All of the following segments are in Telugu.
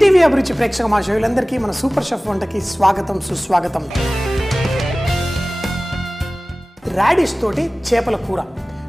ఈటీవీ అభిరుచి ప్రేక్షక మహాశయులందరికీ మన సూపర్ షెఫ్ వంటకి స్వాగతం సుస్వాగతం. రాడిష్ తోటి చేపల కూర.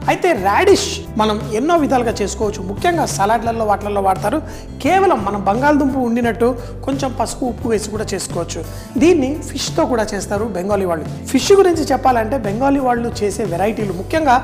అయితే రాడిష్ మనం ఎన్నో విధాలుగా చేసుకోవచ్చు. ముఖ్యంగా సలాడ్లలో వాటిలలో వాడతారు. కేవలం మనం బంగాళదుంప ఉండినట్టు కొంచెం పసుపు ఉప్పు వేసి కూడా చేసుకోవచ్చు. దీన్ని ఫిష్తో కూడా చేస్తారు బెంగాలీ వాళ్ళు. ఫిష్ గురించి చెప్పాలంటే బెంగాలీ వాళ్ళు చేసే వెరైటీలు ముఖ్యంగా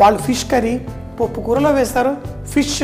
వాళ్ళు ఫిష్ కర్రీ పప్పు కూరలో వేస్తారు. ఫిష్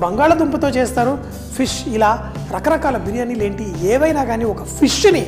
బంగాళదుంపతో చేస్తారు. ఫిష్ ఇలా రకరకాల బిర్యానీలు ఏంటి? ఏవైనా కానీ ఒక ఫిష్ని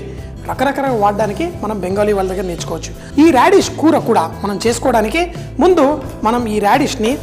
రకరకాలుగా వాడడానికి మనం బెంగాలీ వాళ్ళ దగ్గర నేర్చుకోవచ్చు. ఈ రాడిష్ కూర కూడా మనం చేసుకోవడానికి ముందు మనం ఈ రాడిష్ని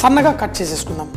సన్నగా కట్ చేసేసుకుందాం.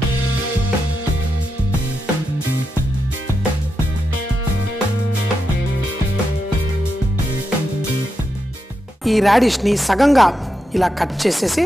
ఈ రాడిష్ని సగంగా ఇలా కట్ చేసేసి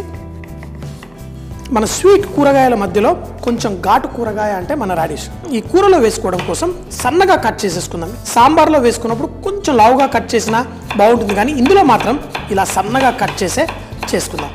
మన స్వీట్ కూరగాయల మధ్యలో కొంచెం ఘాటు కూరగాయ అంటే మన రాడిష్. ఈ కూరలో వేసుకోవడం కోసం సన్నగా కట్ చేసేసుకుందాం. సాంబార్లో వేసుకున్నప్పుడు కొంచెం లావుగా కట్ చేసినా బాగుంటుంది కానీ ఇందులో మాత్రం ఇలా సన్నగా కట్ చేసే చేసుకుందాం.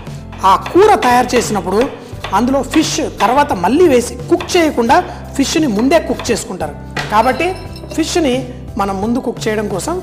ఆ కూర తయారు చేసినప్పుడు అందులో ఫిష్ తర్వాత మళ్ళీ వేసి కుక్ చేయకుండా ఫిష్ని ముందే కుక్ చేసుకుంటారు. కాబట్టి ఫిష్ని మనం ముందు కుక్ చేయడం కోసం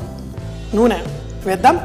నూనె వేద్దాం.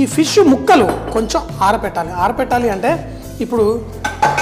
ఈ ఫిష్ ముక్కలు కొంచెం ఆరపెట్టాలి. ఆరపెట్టాలి అంటే ఇప్పుడు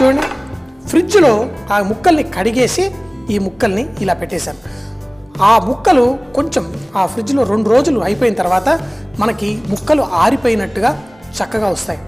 చూడండి. ఫ్రిడ్జ్లో ఆ ముక్కల్ని కడిగేసి ఈ ముక్కల్ని ఇలా పెట్టేశాను ఆ ముక్కలు కొంచెం ఆ ఫ్రిడ్జ్లో రెండు రోజులు అయిపోయిన తర్వాత మనకి ముక్కలు ఆరిపోయినట్టుగా చక్కగా వస్తాయి.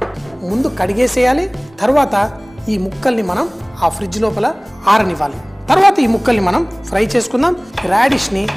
ముందు కడిగేసేయాలి తర్వాత ఈ ముక్కల్ని మనం ఆ ఫ్రిడ్జ్ లోపల ఆరనివ్వాలి. తర్వాత ఈ ముక్కల్ని మనం ఫ్రై చేసుకుందాం. రాడిష్ని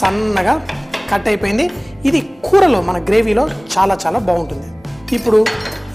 సన్నగా కట్ అయిపోయింది. ఇది కూరలో మన గ్రేవీలో చాలా చాలా బాగుంటుంది. ఇప్పుడు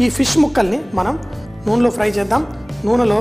ఈ ఫిష్ ముక్కల్ని మనం నూనెలో ఫ్రై చేద్దాం. నూనెలో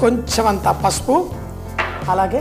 కొంచెం అంత పసుపు అలాగే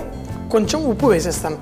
కొంచెం ఉప్పు వేసేస్తాను.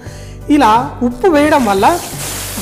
ఇలా ఉప్పు వేయడం వల్ల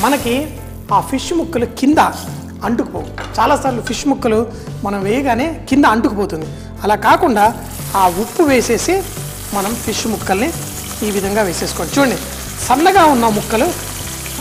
మనకి ఆ ఫిష్ ముక్కలు కింద అంటుకుపోవు. చాలాసార్లు ఫిష్ ముక్కలు మనం వేయగానే కింద అంటుకుపోతుంది. అలా కాకుండా ఆ ఉప్పు వేసేసి మనం ఫిష్ ముక్కల్ని ఈ విధంగా వేసేసుకోండి చూడండి సన్నగా ఉన్న ముక్కలు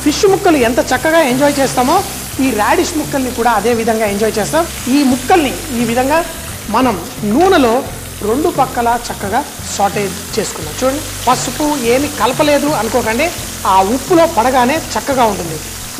ఫిష్ ముక్కలు ఎంత చక్కగా ఎంజాయ్ చేస్తామో ఈ రాడిష్ ముక్కల్ని కూడా అదే విధంగా ఎంజాయ్ చేస్తాం. ఈ ముక్కల్ని ఈ విధంగా మనం నూనెలో రెండు పక్కల చక్కగా సాటేజ్ చేసుకున్నాం. చూడండి పసుపు ఏమి కలపలేదు అనుకోకండి ఆ ఉప్పులో పడగానే చక్కగా ఉంటుంది.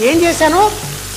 ఏం చేశాను?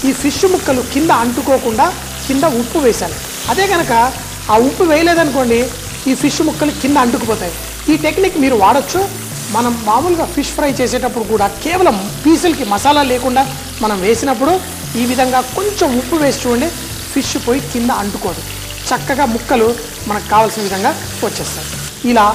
ఈ ఫిష్ ముక్కలు కింద అంటుకోకుండా కింద ఉప్పు వేశాను. అదే కనుక ఆ ఉప్పు వేయలేదనుకోండి ఈ ఫిష్ ముక్కలు కింద అంటుకుపోతాయి. ఈ టెక్నిక్ మీరు వాడచ్చు. మనం మామూలుగా ఫిష్ ఫ్రై చేసేటప్పుడు కూడా కేవలం పీసులకి మసాలా లేకుండా మనం వేసినప్పుడు ఈ విధంగా కొంచెం ఉప్పు వేసి చూడండి ఫిష్ పోయి కింద అంటుకోదు. చక్కగా ముక్కలు మనకు కావాల్సిన విధంగా వచ్చేస్తాయి. ఇలా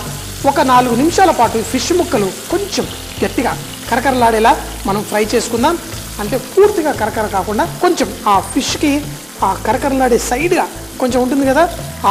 ఒక నాలుగు నిమిషాల పాటు ఫిష్ ముక్కలు కొంచెం గట్టిగా కరకరలాడేలా మనం ఫ్రై చేసుకుందాం. అంటే పూర్తిగా కరకర కాకుండా కొంచెం ఆ ఫిష్కి ఆ కరకరలాడే సైడ్గా కొంచెం ఉంటుంది కదా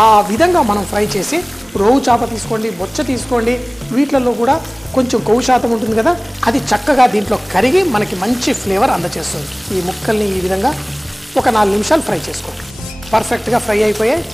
ఆ విధంగా మనం ఫ్రై చేసి రోవు చేప తీసుకోండి బొచ్చ తీసుకోండి వీటిలలో కూడా కొంచెం కొవ్వు శాతం ఉంటుంది కదా అది చక్కగా దీంట్లో కరిగి మనకి మంచి ఫ్లేవర్ అందచేస్తుంది. ఈ ముక్కల్ని ఈ విధంగా ఒక నాలుగు నిమిషాలు ఫ్రై చేసుకోండి. పర్ఫెక్ట్గా ఫ్రై అయిపోయాయి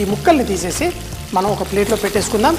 ఈ ముక్కల్ని తీసేసి మనం ఒక ప్లేట్లో పెట్టేసుకుందాం.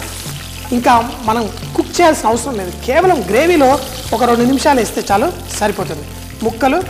ఇంకా మనం కుక్ చేయాల్సిన అవసరం లేదు. కేవలం గ్రేవీలో ఒక రెండు నిమిషాలు వేస్తే చాలు సరిపోతుంది. ముక్కలు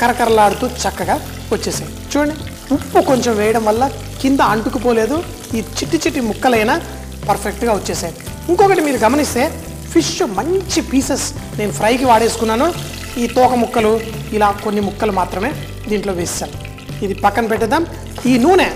కరకరలాడుతూ చక్కగా వచ్చేసాయి. చూడండి ఉప్పు కొంచెం వేయడం వల్ల కింద అంటుకుపోలేదు. ఈ చిట్టి చిట్టి ముక్కలైనా పర్ఫెక్ట్గా వచ్చేసాయి. ఇంకొకటి మీరు గమనిస్తే ఫిష్ మంచి పీసెస్ నేను ఫ్రైకి వాడేసుకున్నాను. ఈ తోక ముక్కలు ఇలా కొన్ని ముక్కలు మాత్రమే దీంట్లో వేసాను ఇది పక్కన పెట్టేద్దాం. ఈ నూనె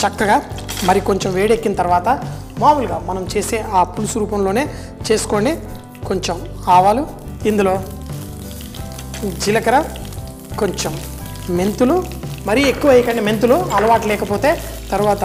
చక్కగా మరి కొంచెం వేడెక్కిన తర్వాత మామూలుగా మనం చేసే ఆ పులుసు రూపంలోనే చేసుకోండి. కొంచెం ఆవాలు ఇందులో జీలకర్ర కొంచెం మెంతులు మరీ ఎక్కువ వేయకండి. మెంతులు అలవాటు లేకపోతే తర్వాత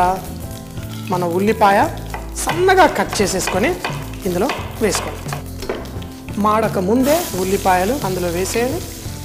మన ఉల్లిపాయ సన్నగా కట్ చేసేసుకొని ఇందులో వేసుకోండి. మాడక ముందే ఉల్లిపాయలు అందులో వేసేది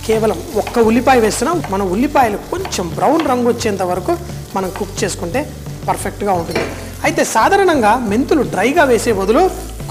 కేవలం ఒక్క ఉల్లిపాయ వేస్తున్నాం. మన ఉల్లిపాయలు కొంచెం బ్రౌన్ రంగు వచ్చేంత వరకు మనం కుక్ చేసుకుంటే పర్ఫెక్ట్గా ఉంటుంది. అయితే సాధారణంగా మెంతులు డ్రైగా వేసే బదులు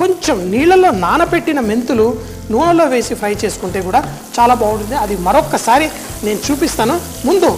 కొంచెం నీళ్ళలో నానబెట్టిన మెంతులు నూనెలో వేసి ఫ్రై చేసుకుంటే కూడా చాలా బాగుంటుంది. అది మరొక్కసారి నేను చూపిస్తాను. ముందు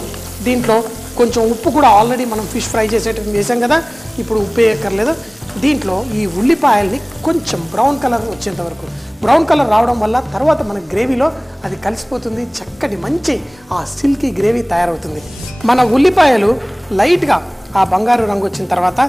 దీంట్లో కొంచెం ఉప్పు కూడా ఆల్రెడీ మనం ఫిష్ ఫ్రై చేసేటప్పుడు వేసాం కదా. ఇప్పుడు ఉప్పు వేయక్కర్లేదు దీంట్లో ఈ ఉల్లిపాయల్ని కొంచెం బ్రౌన్ కలర్ వచ్చేంత వరకు. బ్రౌన్ కలర్ రావడం వల్ల తర్వాత మన గ్రేవీలో అది కలిసిపోతుంది చక్కటి మంచి ఆ సిల్కీ గ్రేవీ తయారవుతుంది. మన ఉల్లిపాయలు లైట్గా ఆ బంగారు రంగు వచ్చిన తర్వాత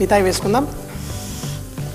మిఠాయి వేసుకుందాం.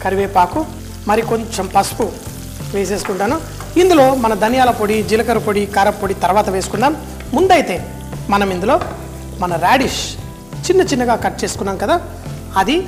కరివేపాకు మరి కొంచెం పసుపు వేసేసుకుంటాను. ఇందులో మన ధనియాల పొడి జీలకర్ర పొడి కారపొడి తర్వాత వేసుకుందాం. ముందైతే మనం ఇందులో మన రాడిష్ చిన్న చిన్నగా కట్ చేసుకున్నాం కదా అది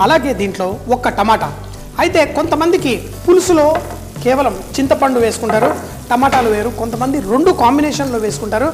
అలాగే దీంట్లో ఒక్క టమాటా. అయితే కొంతమందికి పులుసులో కేవలం చింతపండు వేసుకుంటారు టమాటాలు వేరు కొంతమంది రెండు కాంబినేషన్లో వేసుకుంటారు.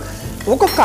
ఒక్కొక్క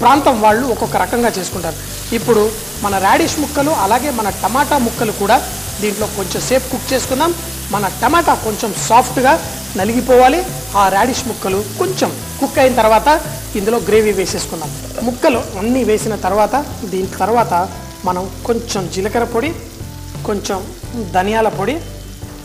ప్రాంతం వాళ్ళు ఒక్కొక్క రకంగా చేసుకుంటారు. ఇప్పుడు మన రాడిష్ ముక్కలు అలాగే మన టమాటా ముక్కలు కూడా దీంట్లో కొంచెం సేపు కుక్ చేసుకుందాం. మన టమాటా కొంచెం సాఫ్ట్గా నలిగిపోవాలి. ఆ రాడిష్ ముక్కలు కొంచెం కుక్ అయిన తర్వాత ఇందులో గ్రేవీ వేసేసుకుందాం. ముక్కలు అన్నీ వేసిన తర్వాత దీని తర్వాత మనం కొంచెం జీలకర్ర పొడి కొంచెం ధనియాల పొడి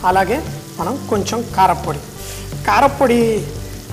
అలాగే మనం కొంచెం కారప్పొడి కారప్పొడి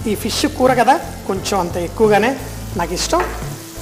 ఈ ఫిష్ కూర కదా కొంచెం అంత ఎక్కువగానే నాకు ఇష్టం.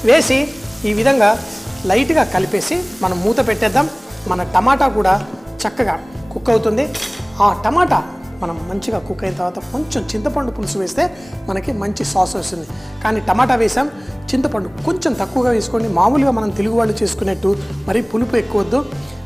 వేసి ఈ విధంగా లైట్గా కలిపేసి మనం మూత పెట్టేద్దాం. మన టమాటా కూడా చక్కగా కుక్ అవుతుంది. ఆ టమాటా మనం మంచిగా కుక్ అయిన తర్వాత కొంచెం చింతపండు పులుసు వేస్తే మనకి మంచి సాస్ వస్తుంది. కానీ టమాటా వేసాం చింతపండు కొంచెం తక్కువగా వేసుకోండి. మామూలుగా మనం తెలుగు వాళ్ళు చేసుకునేట్టు మరి పులుపు ఎక్కువ వద్దు.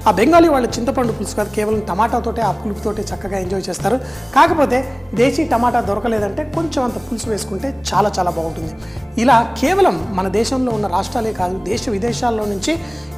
ఆ బెంగాలీ వాళ్ళు చింతపండు పులుసు కాదు కేవలం టమాటాతోటే ఆ పులుపుతోటే చక్కగా ఎంజాయ్ చేస్తారు. కాకపోతే దేశీ టమాటా దొరకలేదంటే కొంచెం అంత పులుసు వేసుకుంటే చాలా చాలా బాగుంటుంది. ఇలా కేవలం మన దేశంలో ఉన్న రాష్ట్రాలే కాదు దేశ విదేశాల్లో నుంచి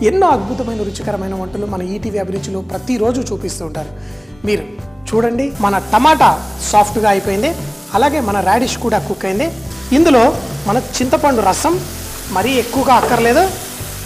ఎన్నో అద్భుతమైన రుచికరమైన వంటలు మన ఈటీవీ అభిరుచిలో ప్రతిరోజు చూపిస్తూ ఉంటారు. మీరు చూడండి మన టమాటా సాఫ్ట్గా అయిపోయింది అలాగే మన రాడిష్ కూడా కుక్ అయింది. ఇందులో మన చింతపండు రసం మరీ ఎక్కువగా అక్కర్లేదు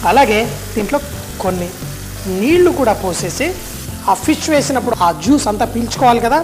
అలాగే దీంట్లో కొన్ని నీళ్ళు కూడా పోసేసి ఆ ఫిష్ వేసినప్పుడు ఆ జ్యూస్ అంతా పీల్చుకోవాలి కదా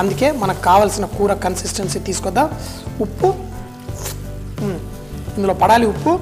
అందుకే మనకు కావాల్సిన కూర కన్సిస్టెన్సీ తీసుకొద్దాం. ఉప్పు ఇందులో పడాలి ఉప్పు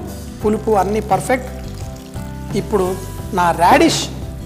పులుపు అన్నీ పర్ఫెక్ట్. ఇప్పుడు నా రాడిష్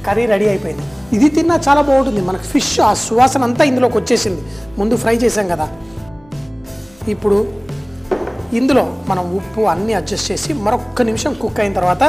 కర్రీ రెడీ అయిపోయింది. ఇది తిన్నా చాలా బాగుంటుంది. మనకు ఫిష్ ఆ సువాసన అంతా ఇందులోకి వచ్చేసింది. ముందు ఫ్రై చేసాం కదా. ఇప్పుడు ఇందులో మనం ఉప్పు అన్నీ అడ్జస్ట్ చేసి మరొక్క నిమిషం కుక్ అయిన తర్వాత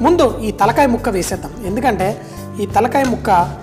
ముందు ఈ తలకాయ ముక్క వేసేద్దాం. ఎందుకంటే ఈ తలకాయ ముక్క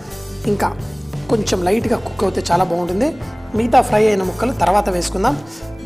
ఇంకా కొంచెం లైట్గా కుక్ అవుతే చాలా బాగుంటుంది. మిగతా ఫ్రై అయిన ముక్కలు తర్వాత వేసుకుందాం.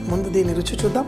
ముందు దీన్ని రుచి చూద్దాం.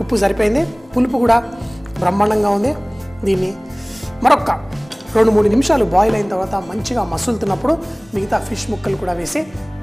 ఉప్పు సరిపోయింది. పులుపు కూడా బ్రహ్మాండంగా ఉంది. దీన్ని మరొక్క రెండు మూడు నిమిషాలు బాయిల్ అయిన తర్వాత మంచిగా మసులుతున్నప్పుడు మిగతా ఫిష్ ముక్కలు కూడా వేసి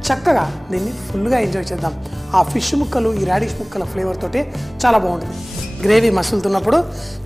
చక్కగా దీన్ని ఫుల్గా ఎంజాయ్ చేద్దాం. ఆ ఫిష్ ముక్కలు ఈ రాడిష్ ముక్కల ఫ్లేవర్ తోటే చాలా బాగుంటుంది. గ్రేవీ మసులుతున్నప్పుడు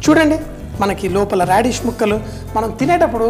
చూడండి మనకి లోపల రాడిష్ ముక్కలు మనం తినేటప్పుడు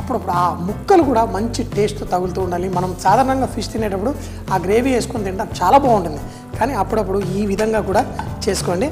అప్పుడప్పుడు ఆ ముక్కలు కూడా మంచి టేస్ట్ తగులుతూ ఉండాలి. మనం సాధారణంగా ఫిష్ తినేటప్పుడు ఆ గ్రేవీ వేసుకొని తింటాం చాలా బాగుంటుంది. కానీ అప్పుడప్పుడు ఈ విధంగా కూడా చేసుకోండి.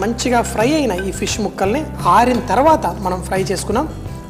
మంచిగా ఫ్రై అయిన ఈ ఫిష్ ముక్కల్ని ఆరిన తర్వాత మనం ఫ్రై చేసుకున్నాం.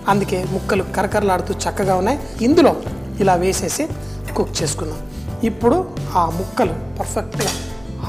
అందుకే ముక్కలు కరకరలాడుతూ చక్కగా ఉన్నాయి. ఇందులో ఇలా వేసేసి కుక్ చేసుకున్నాం. ఇప్పుడు ఆ ముక్కలు పర్ఫెక్ట్గా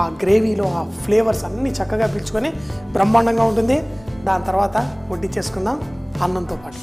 ఆ గ్రేవీలో ఆ ఫ్లేవర్స్ అన్నీ చక్కగా పీల్చుకొని బ్రహ్మాండంగా ఉంటుంది. దాని తర్వాత వడ్డించేసుకుందాం అన్నంతో పాటు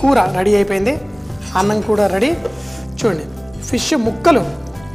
కూర రెడీ అయిపోయింది. అన్నం కూడా రెడీ. చూడండి ఫిష్ ముక్కలు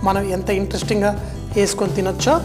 మనం ఎంత ఇంట్రెస్టింగ్గా వేసుకొని తినొచ్చో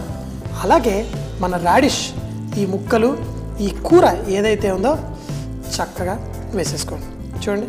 అలాగే మన రాడిష్ ఈ ముక్కలు ఈ కూర ఏదైతే ఉందో చక్కగా వేసేసుకోండి. చూడండి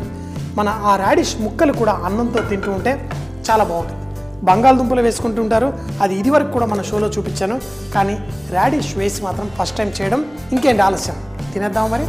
మన ఆ రాడిష్ ముక్కలు కూడా అన్నంతో తింటూ ఉంటే చాలా బాగుంటుంది. బంగాళదుంపలు వేసుకుంటూ ఉంటారు. అది ఇదివరకు కూడా మన షోలో చూపించాను. కానీ రాడిష్ వేసి మాత్రం ఫస్ట్ టైం చేయడం ఇంకేంటి ఆలస్యం? తినేద్దాం మరి?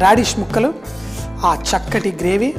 రాడిష్ ముక్కలు ఆ చక్కటి గ్రేవీ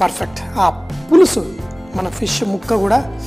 పర్ఫెక్ట్. ఆ పులుసు మన ఫిష్ ముక్క కూడా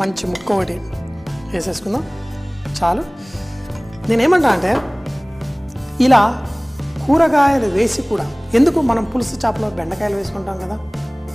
మంచి ముక్క ఒకటి వేసేసుకుందాం. చాలు. నేనేమంటా అంటే ఇలా కూరగాయలు వేసి కూడా ఎందుకు మనం పులుసు చేపలో బెండకాయలు వేసుకుంటాం కదా?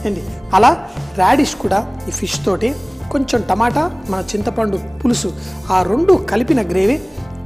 ఏంటి? అలా రాడిష్ కూడా ఈ ఫిష్ తోటి కొంచెం టమాటా మన చింతపండు పులుసు ఆ రెండు కలిపిన గ్రేవీ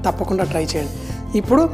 తప్పకుండా ట్రై చేయండి. ఇప్పుడు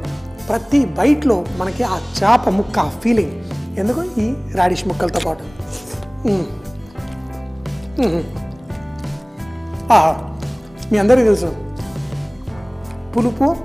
ప్రతి బైట్లో మనకి ఆ చేప ముక్క ఫీలింగ్ ఎందుకు? ఈ రాడిష్ ముక్కలతో పాటు. ఆహా. మీ అందరికీ తెలుసు. పులుపు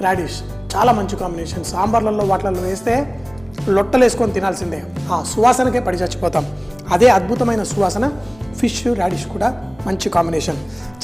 రాడిష్ చాలా మంచి కాంబినేషన్ సాంబార్లలో వాటిలలో వేస్తే లొట్టలు వేసుకొని తినాల్సిందే. ఆ సువాసనకే పడి చచ్చిపోతాం. అదే అద్భుతమైన సువాసన ఫిష్ రాడిష్ కూడా మంచి కాంబినేషన్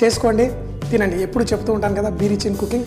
చేసుకోండి తినండి. ఎప్పుడు చెప్తూ ఉంటాను కదా బీరిచిన్ కుకింగ్.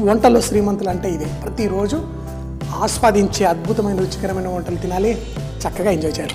వంటల్లో శ్రీమంతులు అంటే ఇది. ప్రతిరోజు ఆస్వాదించే అద్భుతమైన రుచికరమైన వంటలు తినాలి. చక్కగా ఎంజాయ్ చేయాలి.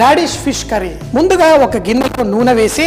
Radish fish curry. ముందుగా ఒక గిన్నెలో నూనె వేసి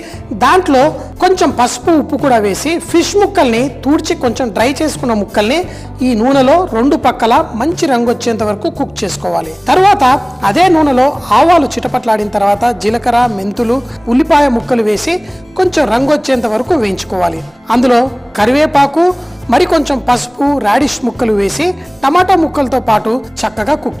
దాంట్లో కొంచెం పసుపు ఉప్పు కూడా వేసి ఫిష్ ముక్కల్ని తూడ్చి కొంచెం డ్రై చేసుకున్న ముక్కల్ని ఈ నూనెలో రెండు పక్కల మంచి రంగు వచ్చేంత వరకు కుక్ చేసుకోవాలి. తర్వాత అదే నూనెలో ఆవాలు చిటపట్లాడిన తర్వాత జీలకర్ర మెంతులు ఉల్లిపాయ ముక్కలు వేసి కొంచెం రంగు వచ్చేంత వరకు వేయించుకోవాలి. అందులో కరివేపాకు మరి కొంచెం పసుపు రాడిష్ ముక్కలు వేసి టమాటా ముక్కలతో పాటు చక్కగా కుక్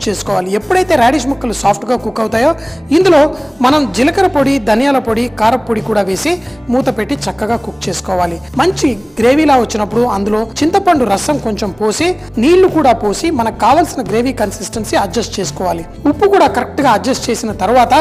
చేసుకోవాలి. ఎప్పుడైతే రాడిష్ ముక్కలు సాఫ్ట్గా కుక్ అవుతాయో ఇందులో మనం జీలకర్ర పొడి ధనియాల పొడి కారపు పొడి కూడా వేసి మూత పెట్టి చక్కగా కుక్ చేసుకోవాలి. మంచి గ్రేవీలా వచ్చినప్పుడు అందులో చింతపండు రసం కొంచెం పోసి నీళ్ళు కూడా పోసి మనకు కావాల్సిన గ్రేవీ కన్సిస్టెన్సీ అడ్జస్ట్ చేసుకోవాలి. ఉప్పు కూడా కరెక్ట్గా అడ్జస్ట్ చేసిన తర్వాత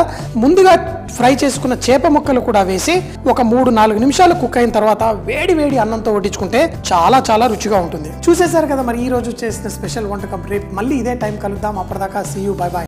ముందుగా ఫ్రై చేసుకున్న చేప ముక్కలు కూడా వేసి ఒక మూడు నాలుగు నిమిషాలు కుక్ అయిన తర్వాత వేడి వేడి అన్నంతో వడ్డించుకుంటే చాలా చాలా రుచిగా ఉంటుంది. చూసేశారు కదా మరి ఈ రోజు చేసిన స్పెషల్ వంటకం. రేపు మళ్ళీ ఇదే టైం కలుద్దాం. అప్పటిదాకా సీ యూ బై బాయ్